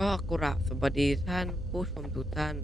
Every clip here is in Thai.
ก็กราบสวัสดีท่านผู้ชมทุกท่าน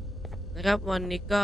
นะครับ วันนี้ก็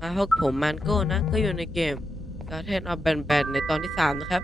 มาพบผมมันโก้นะ ก็อยู่ในเกม Garden of b a n b a n ในตอนที่ 3 นะครับ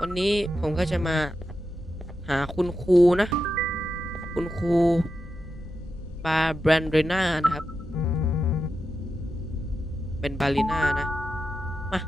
วันนี้ผมก็จะมาหาคุณครูนะ คุณครูบาแบรนเรน่านะครับ เป็นบาลีน่านะ มา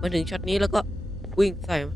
มาถึงช็อตนี้แล้วก็วิ่งใส่มา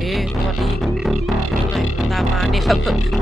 เอ๊ะสวัสดียังไงมันตามมาเนี่ยครับ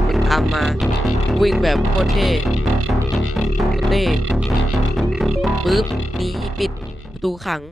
มันตามมา วิ่งแบบโคตรเท่โคตรเท่ปึ๊บหนีปิดประตูขัง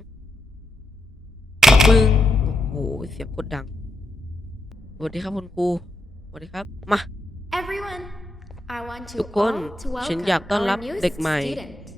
ปึ้งโอ้โหเสียงโคตรดังสวัสดีครับคุณครูสวัสดีครับมา Everyone, I want to ทุกคน all to ฉัน welcome อยากต้อนรับ our newest เด็กใหม่ student.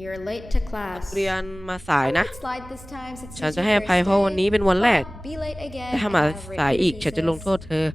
You're late to นั class. กเรียนมาสาย I นะ won't slide this time since ฉัน it's จะ your ให้อภัย first เพราะวัน day, นี้เป็นวันแรก but be late again แต่ถ้า and มา I'll สาย review อีกฉันจะลง pieces. โทษเธอ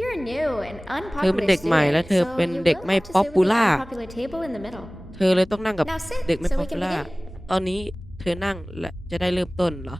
You're new and เธอเป็น unpopular เด็กใหม่และ student, เธอ so เป็น you เด็ก will ไม่ have to ป๊อป sit ปู with the ล่า unpopular table in the middle. เธอเลยต้องนั่งกับ Now sit เด็กไม่ so ป๊อ we ปปู can ล่า begin. ตอนนี้เธอนั่งและจะได้เริ่มต้นเหรอ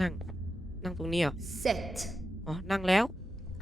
นั่ง นั่งตรงนี้เหรอ Sit. อ๋อ นั่งแล้ว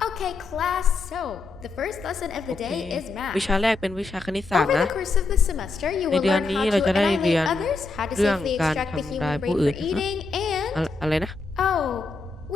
Okay, class. So, the first lesson of โอ the เค day is math. วิชาแรกเป็นวิชาคณิตศาสตร์ Over นะ the course of the semester, you ใน will เดือน learn นี้ how เรา to จะได้เรียน annihilate others, how to เรื่อง safely การ extract the ทำ human ร้าย brain ผู้ for อื่นนะ eating, อะ and อะไรนะ oh,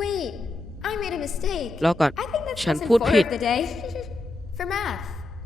wait, I made a mistake. รอก่อน I think that's ฉัน lesson พูด four ผิด of the day. for math,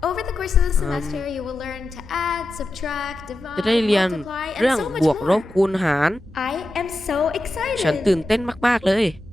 over the course of the semester, you will learn to add, subtract, จะได้ divide, เรียน multiply, เรื่อง and so บวก much ล more. บคูณหาร I am so ฉันตื่ excited. นเต้นมาก ๆ เลย Before we start,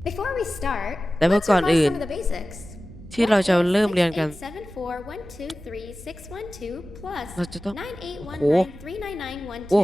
แต่ว่า let's ก่อน revise อื่น some of the basics. ที่เราจะเริ่มเรียนกัน What is 6874123 plus เราจะต้องโอ้981939912โอ้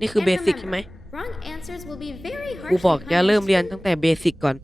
นี่คือ And เบสิก remember, ใช่ไหม Wrong answers will be very ครู harshly บอกจะเริ่ม punished. เรียนตั้งแต่เบสิกก่อน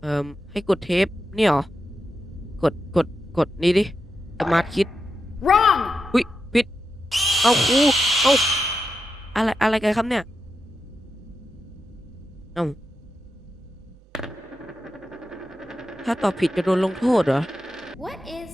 เอ่มให้กดเทปนี่เหรอ กดกดกดนี่ดิสมาร์ทคิด Wrong! อุ้ยผิด เอาครูเอาอะไรอะไรกันครับเนี่ย เอา ถ้าตอบผิดจะโดนลงโทษเหรอ What is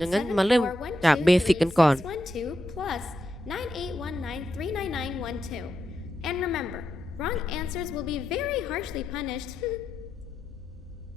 อย่างนั้นมาเริ่มจากเบสิกกันก่อน6874123 plus 981939912 And remember, wrong answers will be very harshly punished.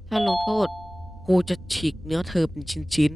ถ้าลงโทษครูจะฉีกเนื้อเธอเป็นชิ้น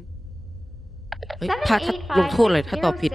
ๆเฮ้ยถ้าถ้าลงโทษอะไรถ้าตอบผิด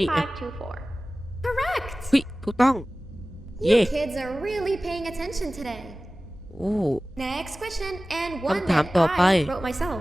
นี่ไง Correct! เฮ้ยถูกต้องเย่ You kids are really paying attention today. โอ้ Next question and one คำถาม that ต่อไป I wrote myself.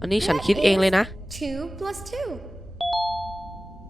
อันนี้ฉัน What คิดเองเลยนะ is Two plus two.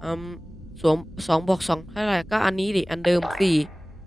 อืมสวมสองบวกสองเท่าไหร่ก็อันนี้ดิ อันเดิมสี่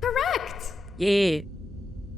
Correct. เย่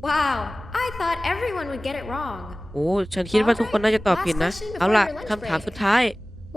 Wow, I thought everyone would get it wrong. โอ้ ฉันคิดว่าทุกคนน่าจะตอบผิดนะ เอาล่ะคำถามสุดท้าย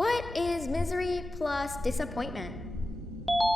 What is misery plus disappointment?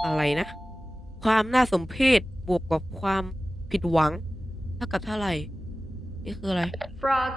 อะไรนะ ความน่าสมเพชบวกกับความผิดหวังเท่ากับเท่าไหร่ นี่คืออะไร Frog.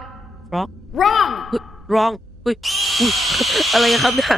ฟล็อก Wrong. เฮ้ยรองเฮ้ยอุ๊ยอะไรกันครับเนี่ย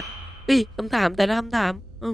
เฮ้ยคำถามแต่ละคำถามเอ้า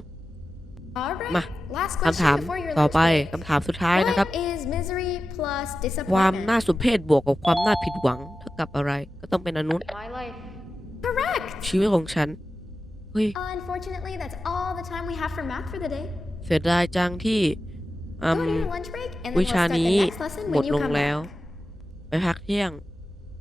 All right. มา Last คำถาม question before your ต่อ lunch ไป break. คำถามสุดท้ายนะครับ What is misery plus ความ disappointment? น่าสมเพชบวกกับความน่าผิดหวังเท่ากับอะไร ก็ต้องเป็นอนนุษ My life. Correct. ชีวิตของฉันเฮ้ย Unfortunately, that's all the time we have for math for the day. เสียดายจังที่อื Go ม to your lunch break and then วิ we'll ชา start the นี้ next lesson หมด when you ลง come แล้ว back. ไปพักเที่ยง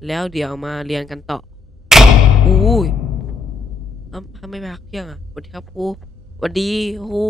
แล้วเดี๋ยวมาเรียนกันต่ออุ้ยเอ้าทำไมไปพักเที่ยงอะสวัสดีครับครูสวัสดีครู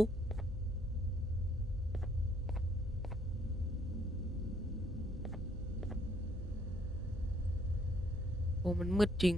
โอ้มันมืดจริง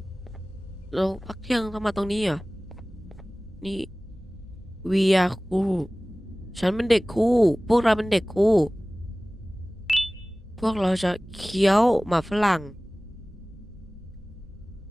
เราพักเที่ยงต้องมาตรงนี้เหรอ นี่เวียครูฉันเป็นเด็กครูพวกเราเป็นเด็กครู พวกเราจะเคี้ยวหมาฝรั่ง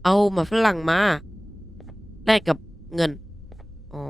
เอาหมาฝรั่งมาแลกกับเงิน อ๋อ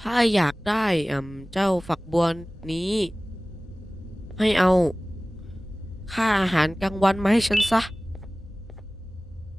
ถ้าอยากได้อ่เจ้าฝักบัวนี้ ให้เอาค่าอาหารกลางวันมาให้ฉันซะ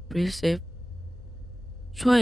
please save ช่วย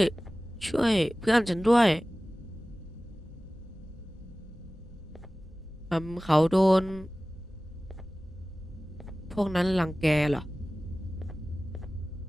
ช่วยเพื่อนฉันด้วย อืมเขาโดน พวกนั้นรังแกเหรอ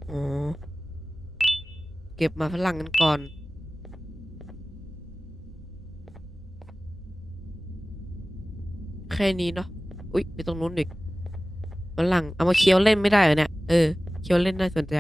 อ๋อ เก็บมาฝรั่งกันก่อน แค่นี้เนาะ อุ๊ยไปตรงนู้นอีกฝรั่งเอามาเคี้ยวเล่นไม่ได้เหรอเนี่ย เออ เคี้ยวเล่นน่าสนใจ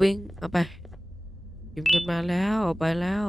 วิ่งเอาไปยืมเงินมาแล้ว เอาไปแล้ว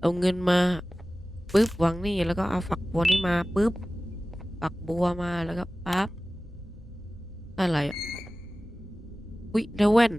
เอาเงินมา ปึ๊บวางนี่แล้วก็เอาฝักบัวนี่มาปึ๊บฝักบัวมาแล้วก็ปั๊บได้อะไรอะอุ๊ยได้แว่น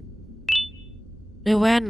ได้แว่น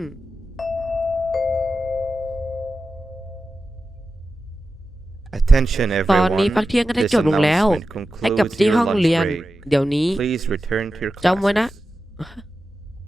Attention ตอนนี้ everyone. พักเที่ยงก็ได้ This จบลงแล้ว announcement ให้กลับ concludes ที่ your ห้อง lunch เรียน break. เดี๋ยวนี้ Please return to your จำไว้นะ classes.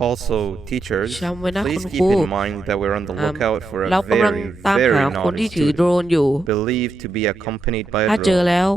Also, teachers, จำไว้นะคุ please ณค keep รู in mind that we're on the อ่า lookout for เรา a กำลัง very, ตาม very หาคนที่ naughty ถือโดร student นอยู่ believed to be accompanied by ถ้า a เจอ drone. แล้ว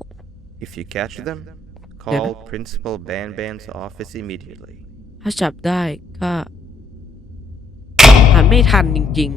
If you catch them, call Principal Ban Ban's office immediately. ถ้าจับได้ก็หันไม่ทันจริง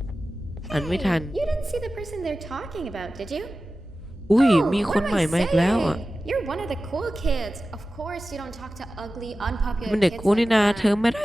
ๆหันไม่ทัน You didn't see the person they're talking about, did you? อุ้ย Oh, มีคน what am ใหม่ I มาอีกแล้วอ่ะ saying? You're one of the cool kids. Of course, you don't talk to ugly, unpopular มันเด็ก kids ครูนี่ like นา that. เธอไม่ได้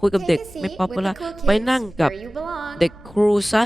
คุยกับ Take เด็ก a ไม่ seat ป๊อป with ปู the ล่า cool ไป kids นั่งกับ where you belong. เด็กครูซะ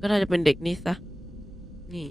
ก็น่าจะเป็นเด็กนี้ซะ นี่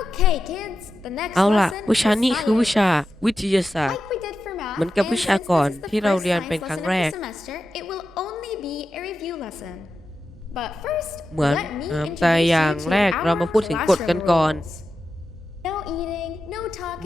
Okay, kids. The next เอาล่ะ lesson วิชา is นี้คือวิ science. ชาวิทยาศาสตร์ Like we did for math, เหมือนกับ and วิชา since ก่อน this is the ที่เรา first เรียน science เป็นครั้ง lesson แร of ก the semester, it will only be a review lesson. But first, เหมือน let me เอ่อ introduce แต่อย่าง you to แรกเรามา our พูดถึงกฎกันก่อน classroom rules. No eating, no talking,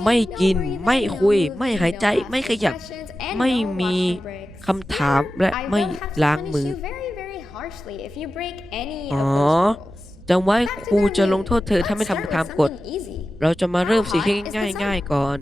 ไม่ no กิน breathing, ไม่ no คุย moving, ไม่หายใจ no ไม่ข asking ยับ questions, and ไม่ no มี washroom breaks. คำถามและ I ไม่ will have to ล้าง punish มือ you very, very harshly if you break any of อ๋อ those rules. จำไว้ Back ค to รู their จะลง mood. โทษเธอถ้า Let's ไม่ start ทำ with ตามกฎ something easy. เราจะมาเริ่มสิ่ง How hot is the ง่าย sun? ๆก่อน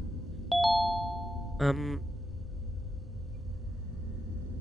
อืม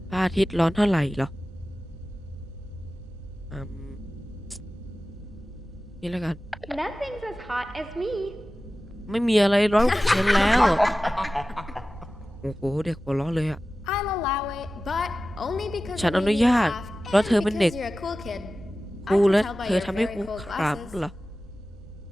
พระอาทิตย์ร้อนเท่าไหร่เหรออืมนี่แล้วกัน Nothing's as hot as me. ไม่มีอะไรร้อนกว่าฉันแล้วโอ้โหเด็กหัวเราะเลยอะ I'll allow it, but only because ฉัน it อ made นุ me ญาต laugh เพราะ and เธอเป็นเด็ก because you're a cool kid. ครู I can และ tell by เธอ your ทำให้ very ครู cool ข glasses. ำเหรอ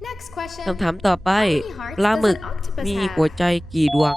Next question. คำถามต่อไป How many hearts ปลาหมึก does an octopus มี have? หัวใจกี่ดวง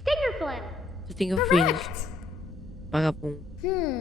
Stinger flip. สติงเกอร์ฟิน Correct. ปลากระพง Hmm.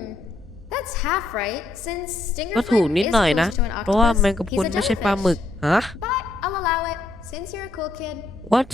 That's half right, since stinger ก็ถูก flip นิด is หน่อยนะ close to an เพราะว่า octopus. แมงกะพรุน He's a ไม่ใช่ปลาหมึก jellyfish. ฮะ But I'll allow it, since you're a cool kid. what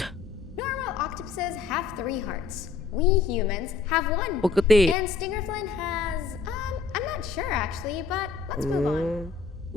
Normal octopuses have three hearts. We humans have one. ปกติ And Stingerflin has, um, I'm not sure actually, but let's โอ้ move on.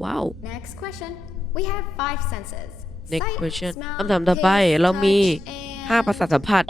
ว้าว Next question. We have five senses. next Sight, question smell, คำถามต่อไป taste, เรามี touch, ห้าประสาท and สัมผัส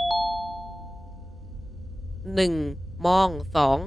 หนึ่งมองสอง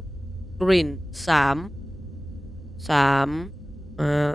กลิ่นสามสามเอ่อ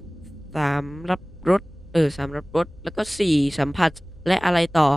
สามรับรสเออสามรับรสแล้วก็สี่สัมผัสและอะไรต่อ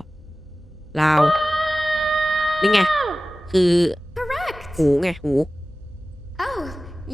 ลาวนี่ไง คือ Correct. หูไงหู Oh,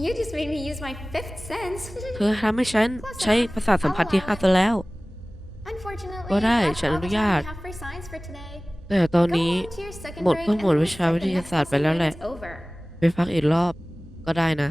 you just made me use my fifth sense. เธอทำให้ฉันใช้ประสาทสัมผัสที่ห้าซะแล้ว Unfortunately, ก็ได้ that's ฉัน all อ the นุ time ญาต we have for science for today. แต่ตอน Go นี้ on to your second หมด break ก็หมด and วิชา reset วิ the ทยา next ศาสตร์ไป lesson แล้ว when แหละ it's over. ไปพักอีกรอบ ก็ได้นะ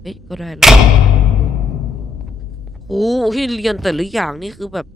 เฮ้ยก็ได้แล้วโอ้ที่เรียนแต่ละอย่างนี่คือแบบ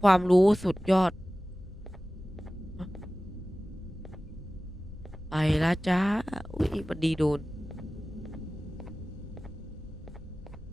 ความรู้สุดยอด ไปละจ้าอุ้ยบันดีโดน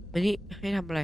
ไปนี่ให้ทำอะไร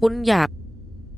คุณอยาก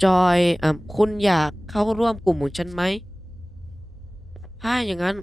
จอยอะคุณอยากเข้าร่วมกลุ่มของฉันไหม ถ้าอย่างนั้น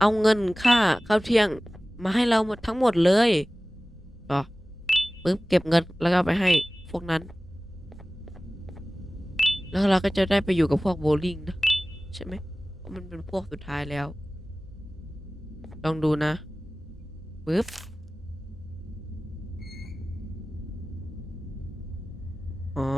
เอาเงินค่าข้าวเที่ยงมาให้เราหมดทั้งหมดเลยเหรอปึ๊บเก็บเงินแล้วก็ไปให้พวกนั้น แล้วเราก็จะได้ไปอยู่กับพวกโบลิ่งนะใช่ไหมเพราะมันเป็นพวกสุดท้ายแล้ว ลองดูนะปึ๊บอ๋อ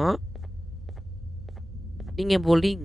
นี่ไงโบลิ่ง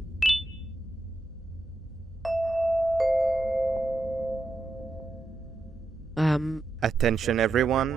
Attention everyone.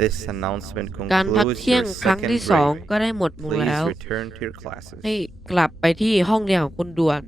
This announcement การพัก concludes เที่ยง your ครั้ง second ที่สอง break. ก็ได้หมดหมดแล้ว Please return to your classes. ให้กลับไปที่ห้องเรียนของคุณด่วน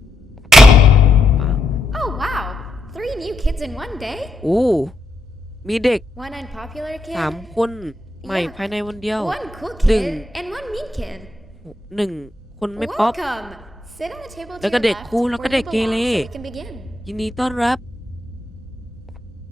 Oh wow, three new kids in one day? โอ้มีเด็ก One unpopular kid, สามคนใหม่ Yeah. ภายในวันเดียว one cool Đừng. kid, and one mean kid. หนึ่งคนไม่ป๊อป Welcome. Sit on the table to แล้วก็ your เด็ก left ครูแล้วก็ where เด็ก you เก belong เร so we can begin. ยินดีต้อนรับ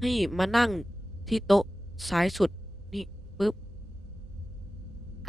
ให้มานั่งที่โต๊ะซ้ายสุดนี่ปึ๊บ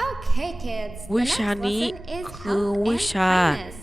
Okay, kids. The วิ next ชานี้ lesson is คือ health วิ and ชา kindness.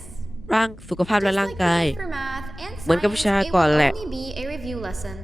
ร่างสุขภาพและ Just ร่าง like กาย math for math and เหมือนกับวิชา science, it ก่อน will แหละ only be a review lesson.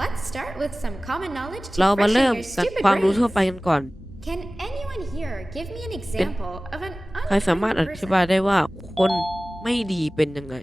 Let's start with some common knowledge to เรามา freshen เริ่ม your จาก stupid ความรู้ทั่ว brains. ไปกันก่อน Can anyone here give me an example of an ใครสามารถอ unkind ธิบาย person? ได้ว่าคนไม่ดีเป็นยังไง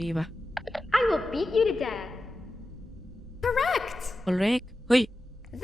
นี่ปะ I will beat you to death. Correct. คนเล็กเฮ้ย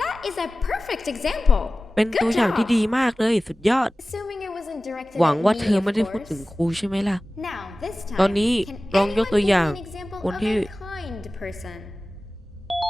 That is a perfect example. เป็น Good ตัวอย่างที่ job. ดีมากเลยสุดยอด Assuming it wasn't directed หวัง at ว่า me, เธอ of ไม่ได้พูดถึง course. ครูใช่ไหมล่ะ Now, this ตอน time, นี้ can ลองยก anyone ตัว give อย่าง me an example คน of ที่ a kind person?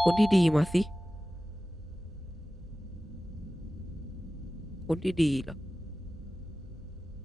คนที่ดีมาสิ คนที่ดีเหรอ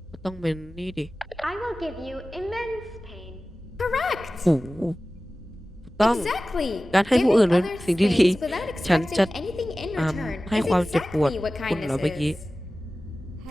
ก็ต้องเป็นนี่ดิ I will give you immense pain. Correct. โอ้โหถูกต้อง Exactly. การให้ผู้ Giving อื่นเป็น others สิ่งที่ดี things without ฉัน expecting จะ anything in อืม return ให้ is ความเจ็บปวด exactly what คุณเหรอ kindness เมื่อกี้ is.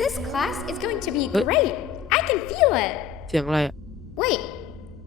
This class is going to be Uh. great. I can feel it. เสียงอะไรอะ Wait,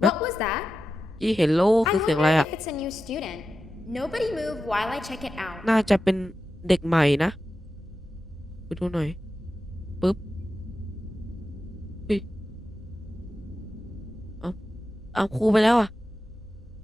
Huh? what was that? ยี่เฮลโล I คือเสียงอะไร wonder อะ if it's a new student. Nobody move while I check it out. น่าจะเป็นเด็กใหม่นะไปดูหน่อย ปึ๊บเฮ้ยเอา เอาครูไปแล้วอะ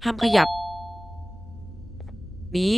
ห้ามขยับ หนี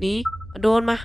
หนี โดนมา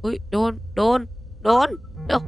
เฮ้ย โดน โดน โดน เดี๋ยว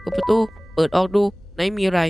เปิดประตู เปิดออกดู ไหนมีอะไร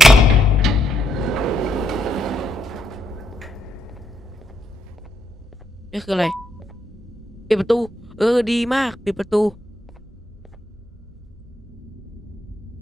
นี่คืออะไร ปิดประตู เออ ดีมาก ปิดประตู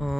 อ๋อ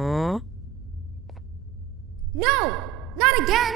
No, not again.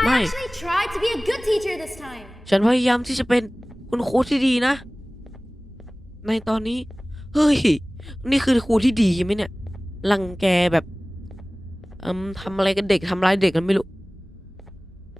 I Why? actually tried to be a good teacher this time. ฉันพยายามที่จะเป็นคุณครูที่ดีนะ ในตอนนี้ เฮ้ย นี่คือครูที่ดีไหมเนี่ย รังแกแบบอืมทำอะไรกับเด็กทำร้ายเด็กกันไม่รู้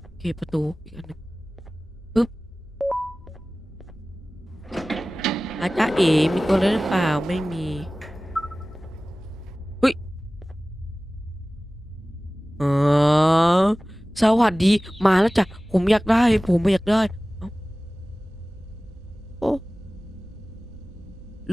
โอเคประตูอีกอันหนึงปึ๊บอาจารย์เอมีตัวอะไรหรือเปล่าไม่มีเฮ้ยอ๋อ สวัสดีมาแล้วจ้ะผมอยากได้ ผมอยากได้โอ้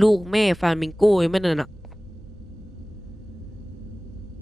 ลูกแม่ฟามิงโก้ยังไม่นั่นน่ะ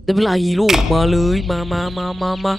ได้เวลาฮีโร่มาเลยมามามามามา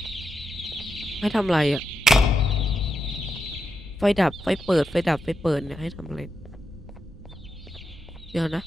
ให้ทำอะไรอะ ไฟดับไฟเปิดไฟดับไฟเปิดเนี่ยให้ทำอะไร เดี๋ยวนะ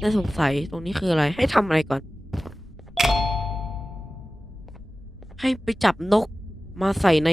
น่าสงสัยตรงนี้คืออะไรให้ทำอะไรก่อน ให้ไปจับนกมาใส่ใน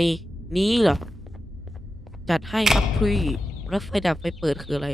นี้เหรอ จัดให้ครับพรีแล้วไฟดับไฟเปิดคืออะไร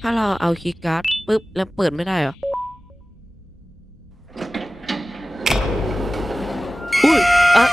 ถ้าเราเอาคีย์การ์ดปุ๊บ แล้วเปิดไม่ได้เหรอ อุ้ยอะ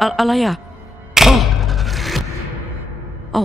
อะอะไรอะอ้อเอา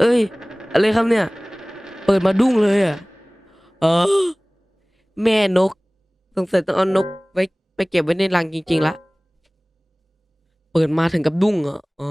เอ้ย อะไรครับเนี่ย เปิดมาดุ้งเลยอะเออ แม่นก สงสัยต้องเอานกไว้ไปเก็บไว้ในรังจริงๆละ เปิดมาถึงกับดุ้งอะอ๋อ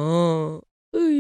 เอ้ย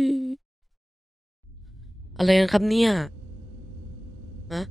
อะไรกันครับเนี่ย ฮะ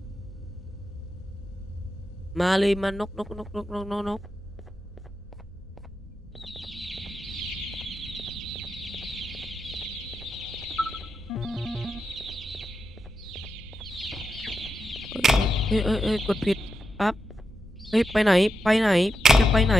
มาเลยมานกนกนกนกนกนกนกเอ้ยเอ้ยเอ้ยกดผิด ปั๊บเฮ้ยไปไหนไปไหน จะไปไหน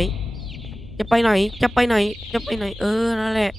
จะไปไหนจะไปไหน จะไปไหน เออนั่นแหละ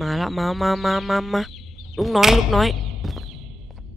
มาละมามามามามาลูกน้อยลูกน้อย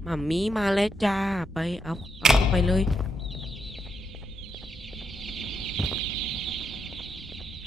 มามีมาแล้วจ้าไปเอาเอาเข้าไปเลย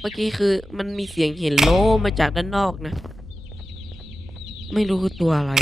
เมื่อกี้คือมันมีเสียงเห็นโลมาจากด้านนอกนะ ไม่รู้คือตัวอะไร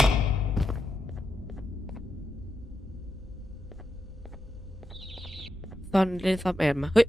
ตอนเล่นซับแอบมา เฮ้ย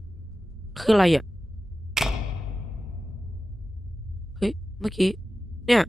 คืออะไรอะ เฮ้ย เมื่อกี้ เนี่ย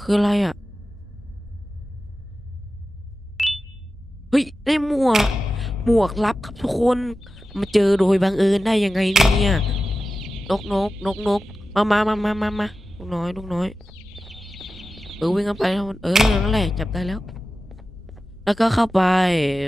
คืออะไรอะ เฮ้ย ได้หมวก หมวกลับครับทุกคน มาเจอโดยบังเอิญได้ยังไงเนี่ย นกนกนกนกมามามามามามาลูกน้อย ลูกน้อย เออวิ่งเข้าไปแล้วเออนั่นแหละ จับได้แล้ว แล้วก็เข้าไป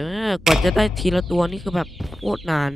เออกว่าจะได้ทีละตัวนี่คือแบบโคตรนาน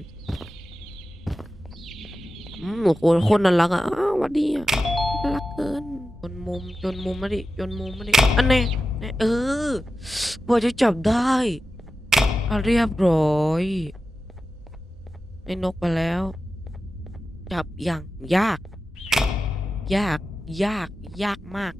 อืมโอ้โหโคนน่ารักอะอ้าววัดดีอะน่ารักเกินจนมุมจนมุมมาดิจนมุมมาดิอันนี้นี่เออกว่าจะจับได้อะเรียบร้อยไอ้นกไปแล้ว จับอย่างยาก ยากยากยากมาก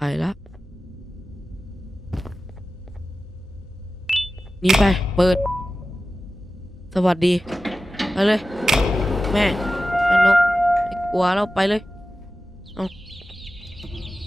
ไปแล้ว นี่ไป เปิด สวัสดี ไปเลย แม่แม่นกไอ้กลัวเราไปเลยเอา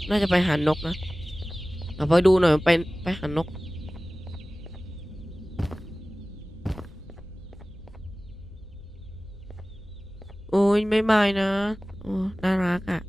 น่าจะไปหานกนะเอาไปดูหน่อยไปไปหานกโอ้ยไม่ไม่นะ โอ้ น่ารักอะ่ะ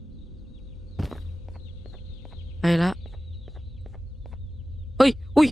ไปละเฮ้ย อุ้ย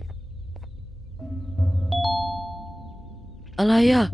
อะไรอะ่ะ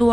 ตัว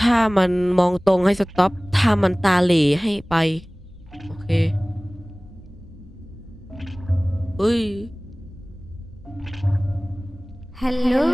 ถ้ามันมองตรงให้สต็อป ถ้ามันตาเหล่ให้ไป โอเค เฮ้ย Hello.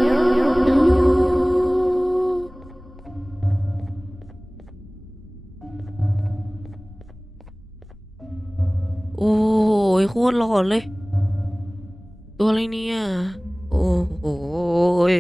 โอ้ยโคตรหลอนเลย ตัวอะไรเนี่ย โอ้โหย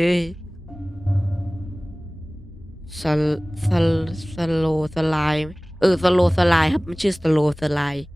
สลสลสโลสไลด์ไหมเออสโลสไลด์ครับ มันชื่อสโลสไลด์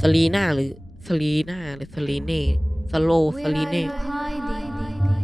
สลีน่าหรือสลีน่าหรือสลีเน่สโลสลีเน่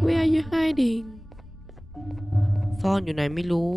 Where are you hiding ซ่อนอยู่ไหนไม่รู้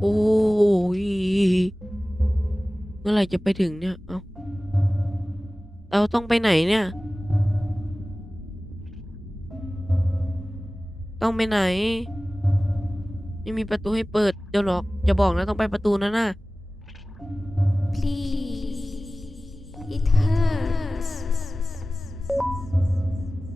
โอ้ยเมื่อไหร่จะไปถึงเนี่ย เอ้า เราต้องไปไหนเนี่ย ต้องไปไหน ไม่มีประตูให้เปิด เดี๋ยวหรอก อย่าบอกนะต้องไปประตูนั้นน่ะ Please. It hurts.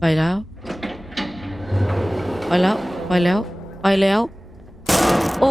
ไปแล้ว ไปแล้ว ไปแล้ว ไปแล้ว โอ้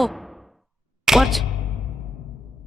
what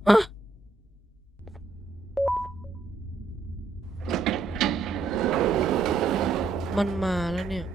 ฮะ มันมาแล้วเนี่ย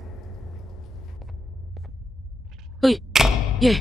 เฮ้ย เย่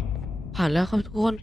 ผ่านแล้วครับทุกคน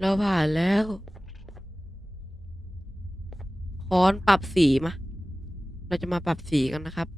เราผ่านแล้วค้อนปรับสีมา เราจะมาปรับสีกันนะครับ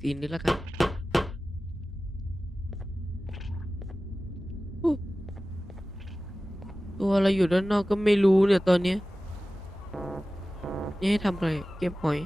สีนี้แล้วกันตัวอะไรอยู่ด้านนอกก็ไม่รู้เนี่ยตอนนี้ นี่ให้ทำอะไร เก็บหอย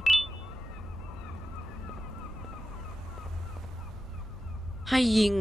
ให้ยิง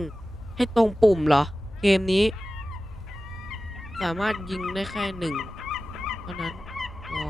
ให้ตรงปุ่มเหรอ เกมนี้ สามารถยิงได้แค่หนึ่งเท่านั้น อ๋อ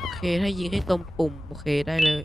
โอเค ถ้ายิงให้ตรงปุ่ม โอเคได้เลย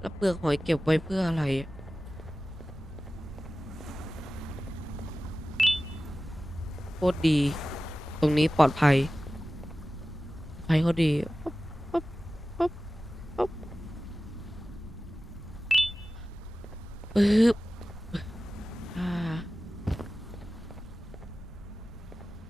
แล้วเปลือกหอยเก็บไว้เพื่ออะไรโคตรดี ตรงนี้ปลอดภัยภัยเขาดีปั๊บปั๊บปั๊บปั๊บ ปึ๊บอ่า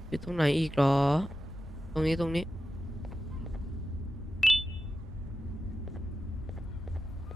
อยู่ตรงไหนอีกเหรอ ตรงนี้ตรงนี้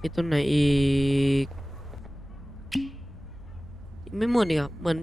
มีตัวไหนอีกยังไม่หมดอีกอะเหมือน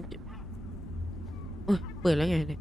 โอ้ยเปิดแล้วไงเนี่ย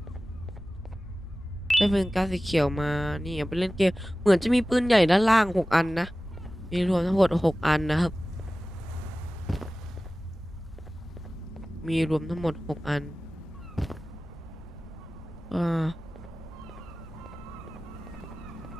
ได้เป็นการดสีเขียวมา นี่เอาไปเล่นเกม เหมือนจะมีปืนใหญ่ด้านล่างหกอันนะ มีรวมทั้งหมดหกอันนะครับ มีรวมทั้งหมดหกอัน อ่า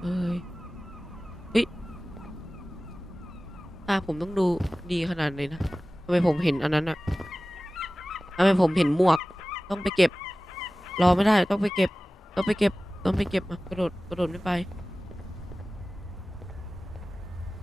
เอ้ย ตาผมต้องดูดีขนาดไหนนะทำไมผมเห็นอันนั้นอะทำไมผมเห็นหมวก ต้องไปเก็บ รอไม่ได้ต้องไปเก็บ ต้องไปเก็บ ต้องไปเก็บมากระโดดกระโดดไม่ไป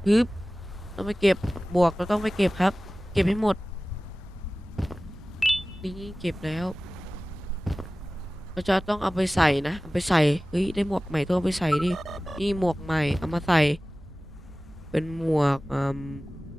ฮึบต้องไปเก็บบวกเราต้องไปเก็บครับ เก็บให้หมด นี่เก็บแล้ว เราจะต้องเอาไปใส่นะ เอาไปใส่ เฮ้ย ได้หมวกใหม่ต้องเอาไปใส่ดิ นี่หมวกใหม่ เอามาใส่ เป็นหมวกอืม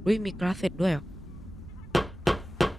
อุ้ย มีกราสเซ็ตด้วยเหรอ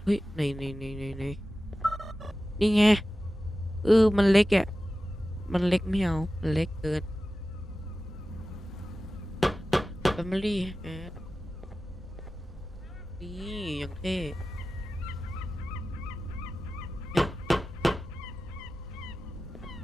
เฮ้ยไหนไหนไหนไหนไหนนี่ไง เออ มันเล็กอะมันเล็กไม่เอามันเล็กเกิน Family Hat นี่อย่างเท่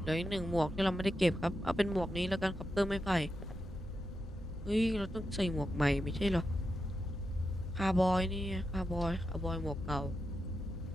เดี๋ยวอีกหนึ่งหมวกที่เราไม่ได้เก็บครับ เอาเป็นหมวกนี้แล้วกันครับเติมไม่ไผ่เฮ้ยเราต้องใส่หมวกใหม่ไม่ใช่หรอคาร์บอยนี่คาร์บอยคาร์บอยหมวกเก่า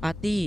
ปาร์ตี้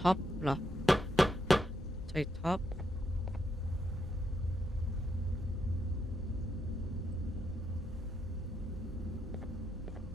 ท็อปเหรอใส่ท็อป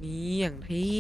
นี่อย่างที่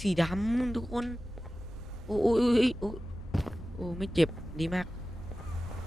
สีดำทุกคน โอ้โอ้โอ้โอ้โอ้โอ้ไม่เจ็บดีมาก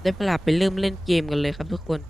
ได้เวลาไปเริ่มเล่นเกมกันเลยครับทุกคน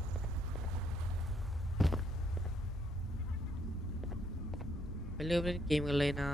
ไปเริ่มเล่นเกมกันเลยนะ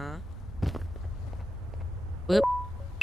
ปึ๊บ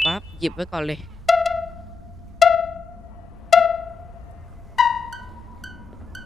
ปั๊บหยิบไว้ก่อนเลย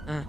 อะ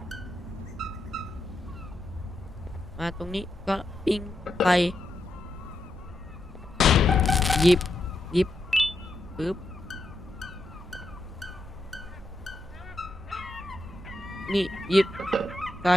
มาตรงนี้ก็ปิ้งไปหยิบ ปึ๊บ นี่หยิบไป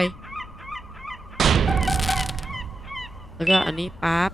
แล้วก็อันนี้ปั๊บ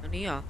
อันนี้เหรอ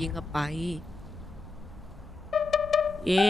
ยิงเข้าไป เย้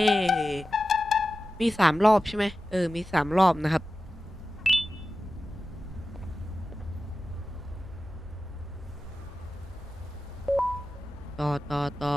มีสามรอบใช่ไหม เออ มีสามรอบนะครับ ต่อต่อต่อ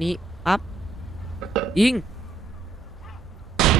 นี่ปั๊บยิง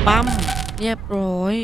ปั๊มเรียบร้อย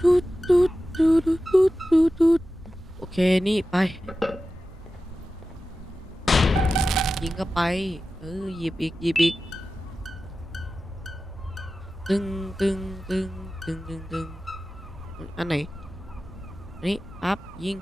ตูดูดูดูดูดูดโอเค นี่ ไป ยิงก็ไป เออ หยิบอีก หยิบอีก ตึงตึงตึงตึงตึงตึงอันไหนนี่ปั๊บยิง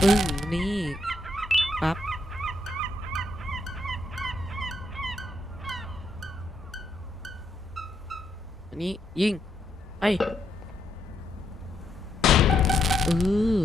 ปึ้งนี่ปั๊บอันนี้ยิงไปเออ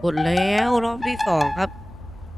หมดแล้วรอบที่สองครับ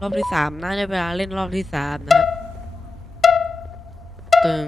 รอบที่สามน่าจะเวลาเล่นรอบที่สามนะครับ ตึง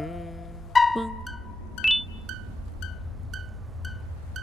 ปึ้ง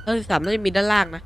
รอบที่สามน่าจะมีด้านล่างนะ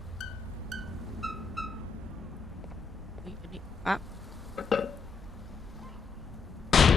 นี่อันนี้ปั๊บ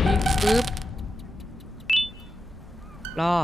นี่ปึ๊บรอ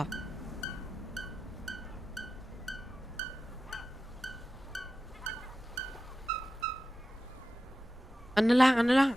อันนั้นล่าง อันนั้นล่าง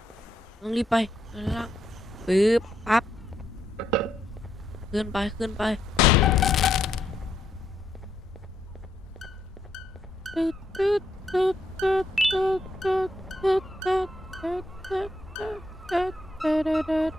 ต้องรีบไป อันนั้นล่างปึ๊บ ขึ้นไปขึ้นไปตึ๊ดตึ๊ดตึ๊ดตึ๊ดตึ๊ดตึ๊ดตึ๊ดตึ๊ดตึ๊ดตึ๊ดตึ๊ดตึ๊ดตึ๊ดตึ๊ดตึ๊ด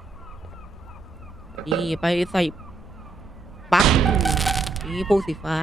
นี่ไปใส่ปั๊บนี่พวกสีฟ้า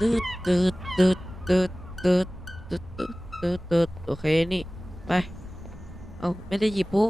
ตืดตืดตืดตืดตืดตืดตืดตืดตืดโอเคนี่ ไป เอาไม่ได้หยิบปุ๊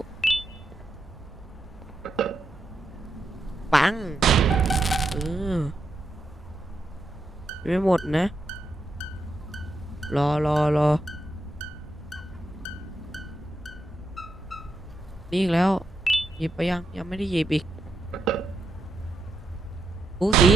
งเออไม่หมดนะ รอรอรอนี่อีกแล้วหยิบไปยังยังไม่ได้หยิบอีกผู้สี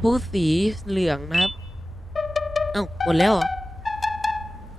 ผู้สีเหลืองนะครับ เอ้าหมดแล้วเหรอ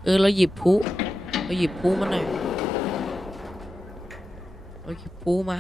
เออเราหยิบผู้เราหยิบผู้มาหน่อยเราหยิบผู้มา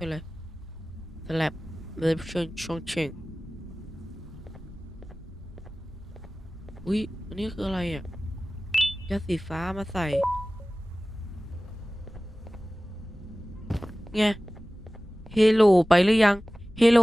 นี่คือะไรสลับเบบชงชงเชงอุ้ยอันนี้คืออะไรอะยาสีฟ้ามาใส่ไงเฮโลไปหรือยังเฮโล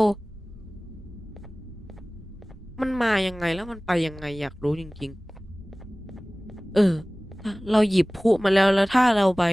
มันมายังไงแล้วมันไปยังไงอยากรู้จริง ๆ เออทอะเราหยิบพุมาแล้วแล้วถ้าเราไป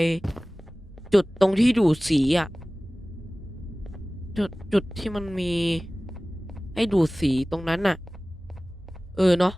จุดตรงที่ดูดสีอะ จุดจุดที่มันมีให้ดูดสีตรงนั้นน่ะ เออเนาะ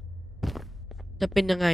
จะเป็นยังไง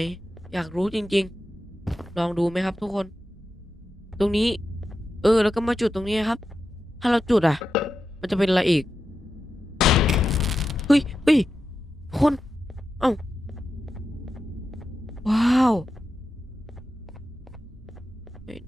อยากรู้จริง ๆ ลองดูไหมครับ ทุกคน ตรงนี้ เออ แล้วก็มาจุดตรงนี้ครับ ถ้าเราจุดอะ มันจะเป็นอะไรอีกเฮ้ยเฮ้ยคนเอ้าว้าว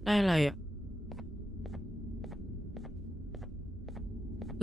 ได้อะไรอะ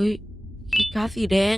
ฮ้ยคีการ์ดสีแดง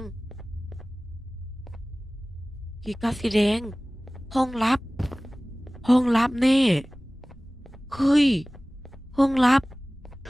คีการ์ดสีแดง ห้องลับ ห้องลับแน่เฮ้ยห้องลับ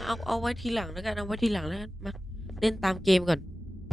เอาเอาไว้ทีหลังแล้วกันเอาไว้ทีหลังแล้วกันมาเล่นตามเกมก่อน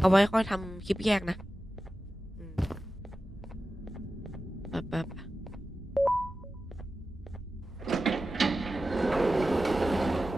เอาไว้ค่อยทำคลิปแยกนะอืมไปไปไป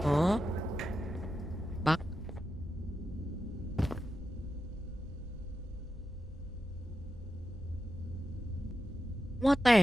อ๋อ บัก ว่าแต่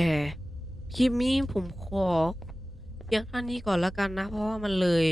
คลิปนี้ผมขอเพียงเท่านี้ก่อนแล้วกันนะ เพราะว่ามันเลย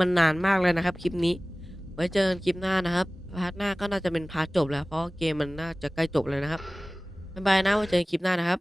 มันนานมากเลยนะครับ คลิปนี้ ไว้เจอกันคลิปหน้านะครับพาร์ทหน้าก็น่าจะเป็นพาร์ทจบแล้วเพราะเกมมันน่าจะใกล้จบเลยนะครับบ๊ายบายนะไว้เจอกันคลิปหน้านะครับ